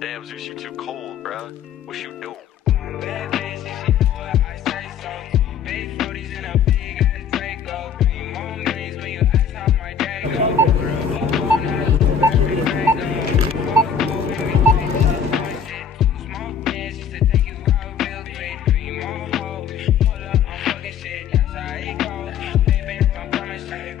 Damn, Zeus, you too cold, bruh. What you doing?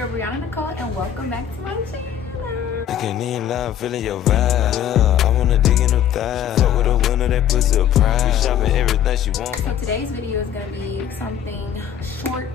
Girl Brianna Nicole and welcome back to my channel. I can in line, feeling your vibe. Yeah, I wanna dig in them thighs. Fuck with a winner that puts a prize. We shopping everything she want. So today's video is gonna be something short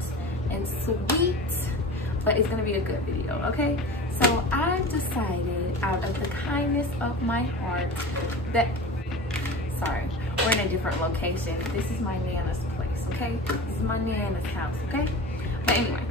and sweet, but it's gonna be a good video, okay? So I've decided out of the kindness of my heart that, sorry, we're in a different location. This is my Nana's place, okay? This is my Nana's house, okay? But anyway,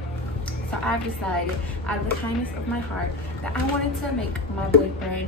I've decided out of the kindness of my heart that I wanted to make my boyfriend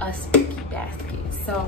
a spooky basket. So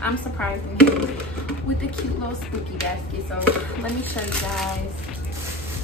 I'm surprising him with a cute little spooky basket. So let me show you guys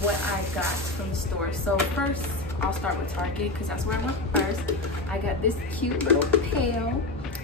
what I got from the store. So first, I'll start with Target because that's where I went first. I got this cute little pail.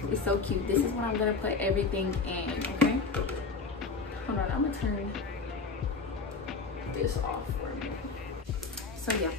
It's so cute. This is what I'm gonna put everything in, okay? Hold on, I'm gonna turn this off. So yeah,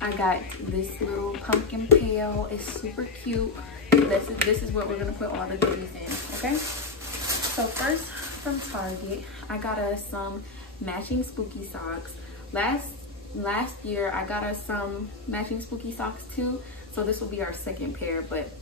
I got this little pumpkin pail. It's super cute. This is this is what we're gonna put all the goodies in. Okay. So first from Target, I got us some matching spooky socks. Last last year I got us some matching spooky socks too. So this will be our second pair, but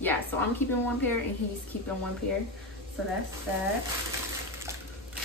yeah. So I'm keeping one pair and he's keeping one pair. So that's that.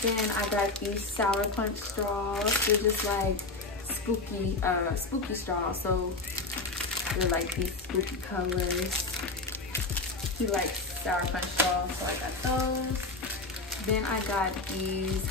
Then I got these sour punch straws. They're just like spooky, uh, spooky straw. So they're like these spooky colors. He likes sour punch straws, so I got those. Then I got these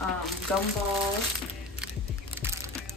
um, gumballs,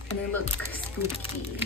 and they look spooky.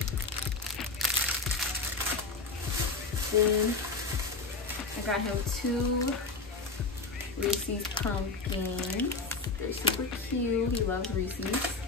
Then I got him two Reese's pumpkins. They're super cute. He loves Reese's.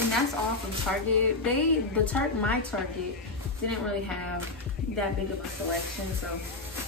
And that's all from Target. They, the Target, my Target didn't really have that big of a selection, so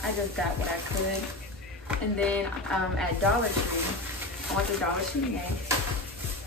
I just got what I could. And then um, at Dollar Tree, I went to Dollar Tree next.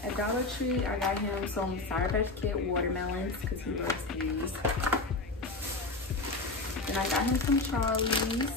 At Dollar Tree, I got him some Sour Patch Kid watermelons because he loves these. Then I got him some Charlie's.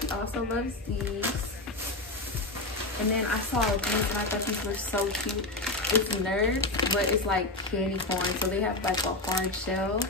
He also loves these. And then I saw these and I thought these were so cute. It's nerds, but it's like candy corn. So they have like a hard shell,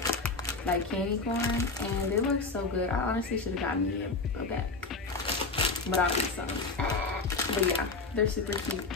like candy corn. And they look so good. I honestly should have gotten me a, a bag. But I'll eat some. But yeah, they're super cute.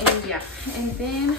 And yeah, and then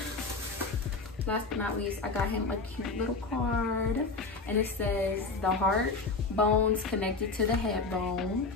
last but not least, I got him a cute little card. And it says the heart bones connected to the head bone.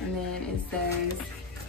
And then it says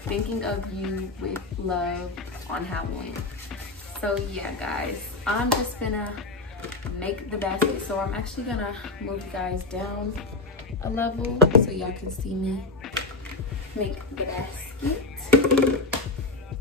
thinking of you with love on Halloween. So yeah, guys, I'm just gonna make the basket. So I'm actually gonna move you guys down a level so y'all can see me make the basket.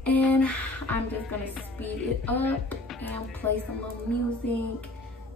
And I'm just gonna speed it up and play some little music.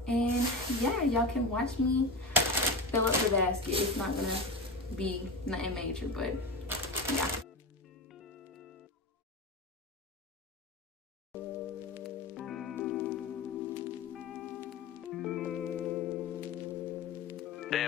And yeah, y'all can watch me fill up the basket. It's not gonna be nothing major, but yeah.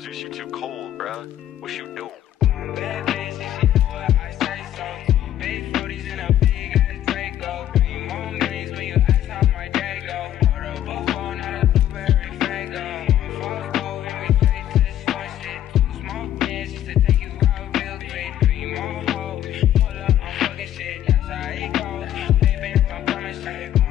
Zeus, you too cold, bruh. What you doing?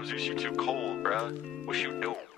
Adams is you too cold, bro. What you doing?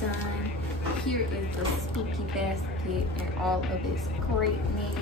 done. Here is the spooky basket and all of its greatness.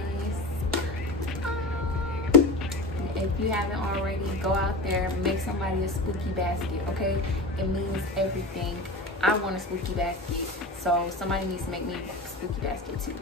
If you haven't already, go out there, make somebody a spooky basket, okay? It means everything. I want a spooky basket, so somebody needs to make me a spooky basket too.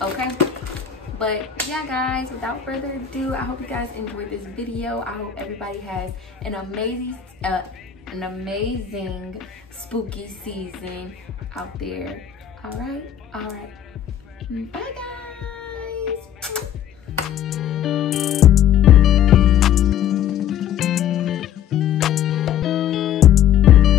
Okay? but yeah guys without further ado i hope you guys enjoyed this video i hope everybody has an amazing uh, an amazing spooky season out there. All right, all right. Bye, guys.